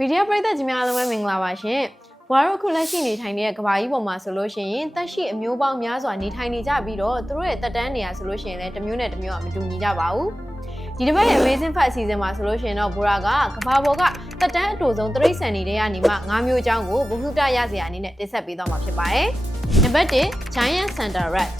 ဗီဒီယိုပရိသတ်ကြီးများအားလုံးပဲမင်္ဂလာပါရှင်။ဘွားတို့ခုလက်ရှိနေထိုင်နေတဲ့ကဘာကြီးပေါ်မှာဆိုလို့ရှိရင်တက်ရှိအမျိုးပေါင်းများစွာနေထိုင်နေကြပြီးတော့သူတို့ရဲ့တက်တန်းနေရာဆိုလို့ရှိရင်လည်းတစ်မျိုးနဲ့တစ်မျိုးကမတူညီကြပါဘူး။ဒီတစ်ပတ်ရဲ့ Amazing Fact အစီအစဉ်မှာဆိုလို့ရှိရင်တော့ဘူရာကကဘာပေါ်ကတက်တန်းအတူဆုံးတရိတ်ဆန်နေတဲ့ကနေမှ၅မျိုးအကြောင်းကိုဘုဟုတရစရာအနေနဲ့တင်ဆက်ပေးသွားမှာဖြစ်ပါတယ်။နံပါတ်1 Giant Center Rat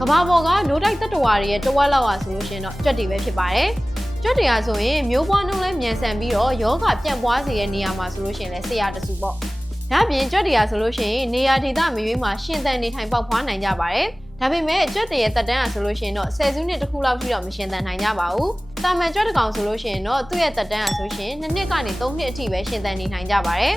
ကဘာပေါ်ကနိုးတိုက်တက်တဝါတွေရဲ့တဝက်လောက်อ่ะဆိုလို့ရှိရင်တော့ကြွက်တွေပဲဖြစ်ပါတယ်။ ကျွတ်တရားဆိုရင်မျိုးပွားနှုံးလဲမြန်ဆန်ပြီးတော့ယောဂပြန့်ပွားစေတဲ့နေရာမှာဆိုလို့ရှိရင်လဲဆရာတစုပေါ့။ဒါ့အပြင်ကျွတ်တရားဆိုလို့ရှိရင်နေရာဒေသမရွေးမှာရှင်သန်နေထိုင်ပေါက်ဖွားနိုင်ကြပါတယ်။ဒါပေမဲ့ကျွတ်တရဲ့တက်တန်းอ่ะဆိုလို့ရှိရင်တော့ဆယ်စုနှစ်တစ်ခုလောက်ရှိတော့မရှင်သန်နိုင်ကြပါဘူး။တာမန်ကျွတ်တကောင်ဆိုလို့ရှိရင်တော့သူ့ရဲ့တက်တန်းอ่ะဆိုရှင်နှစ်နှစ်ကနေသုံးနှစ်အထိပဲရှင်သန်နေနိုင်ကြပါတယ်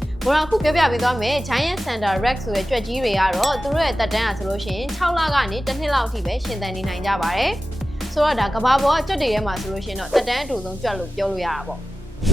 ။ဘောရာခုပြောပြပေးသွားမယ် Giant Center Rex ဆိုတဲ့ကြွက်ကြီးတွေကတော့သူတို့ရဲ့တက်တန်းอ่ะဆိုလို့ရှိရင်6လကနေတစ်နှစ်လောက်အထိပဲရှင်သန်နေနိုင်ကြပါတယ်။ ဆိုတော့ဒါကဘာပေါ်ကကြွက်တွေထဲမှာဆိုလို့ရှိရင်တော့တက်တန်းအတူဆုံးကြွက်လို့ပြောလို့ရတာပေါ့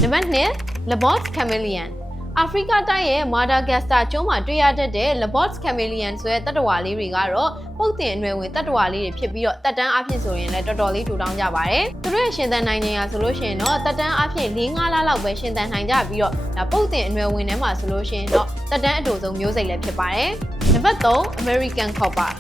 နံပါတ်2 Labot Chameleon အာဖရိကတိုက်ရဲ့မာဒါဂတ်စတာကျွန်းမှာတွေ့ရတတ်တဲ့ Labot Chameleon ဆိုတဲ့တတ္တဝါလေးတွေကတော့ပုတ်တင်အနွယ်ဝင်တတ္တဝါလေးတွေဖြစ်ပြီးတော့တက်တန်းအဖြစ်ဆိုရင်လည်းတော်တော်လေးထူထောင်ကြပါတယ်။သူတို့ရဲ့ရှင်သန်နိုင်နေတာဆိုလို့ရှိရင်တော့တက်တန်းအဖြစ်၄-၅လလောက်ပဲရှင်သန်နိုင်ကြပြီးတော့ဒါပုတ်တင်အနွယ်ဝင်ထဲမှာဆိုလို့ရှိရင်တော့တက်တန်းအတူဆုံးမျိုးစိတ်လည်းဖြစ်ပါတယ်။နံပါတ်3 American Copper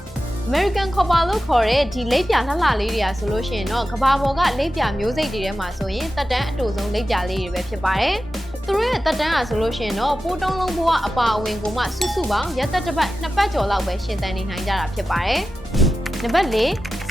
American Copper လို့ခေါ်တဲ့ဒီလိပ်ပြလှလှလေးတွေကဆိုလို့ရှိရင်တော့ကဘာပေါ်ကလိပ်ပြမျိုးစိတ်တွေထဲမှာဆိုရင်တက်တန်းအတူဆုံးလိပ်ပြလေးတွေပဲဖြစ်ပါတယ်။သူတို့ရဲ့တက်တန်းอ่ะဆိုလို့ရှိရင်တော့ပိုးတုံးလုံးဘဝအပါအဝင်ကိုမှစုစုပေါင်းရက်သက်တစ်ပတ်နှစ်ပတ်ကျော်လောက်ပဲရှင်သန်နေနိုင်ကြတာဖြစ်ပါတယ်။နံပါတ်၄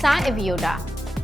Sai Aviota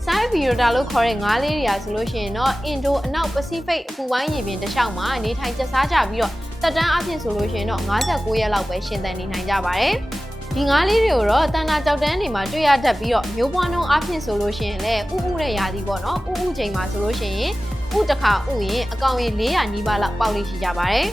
Sai Aviota လို့ခေါ်တဲ့ငါးလေးတွေကဆိုလို့ရှိရင်တော့အင်ဒိုအနောက်ပစိဖိတ်အပူပိုင်းရေပြင်တစ်လျှောက်မှာနေထိုင်ကျစားကြပြီးတော့တက်တန်းအဖြစ်ဆိုလို့ရှိရင်တော့59ရက်လောက်ပဲရှင်သန်နေနိုင်ကြပါတယ်။ ဒီငါးလေးတွေကိုတော့တန်တာကြောက်တန်းတွေမှာတွေ့ရတတ်ပြီးတော့မျိုးပွားနှုံးအဖြစ်ဆိုလို့ရှိရင်လည်းဥဥတဲ့ယာဒီပေါ့နော်ဥဥချိန်မှာဆိုလို့ရှိရင်ဥတစ်ခါဥရင်အကောင်ရင်400နီးပါးလောက်ပေါက်လိရှိကြပါတယ်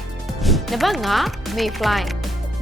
နံပါတ်5 Mayfly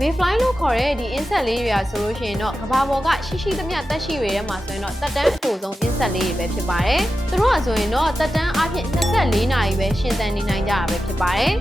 Mayfly လို့ခေါ်တဲ့ဒီ insect လေးတွေကဆိုလို့ရှိရင်တော့ကဘာပေါ်ကရှိရှိသမျှတက်ရှိတွေထဲမှာဆိုရင်တော့တက်တန်းအတူဆုံး insect လေးတွေပဲဖြစ်ပါတယ်သူတို့ကဆိုရင်တော့တက်တန်းအဖြစ်24နာရီပဲရှင်သန်နေနိုင်ကြတာပဲဖြစ်ပါတယ်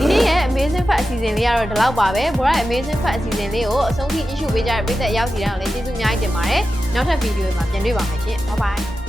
ဒီနေ့ရဲ့ Amazing Fact အစီအစဉ်လေးကတော့ဒီလောက်ပါပဲဘောရ Amazing Fact အစီအစဉ်လေးကိုအဆုံးထိ issue ပေးကြတဲ့ပြည်သက်ရောက်စီတိုင်းကိုလည်းကျေးဇူးအများကြီးတင်ပါတယ်နောက်ထပ်ဗီဒီယိုမှာပြန်တွေ့ပါမယ်ရှင် bye bye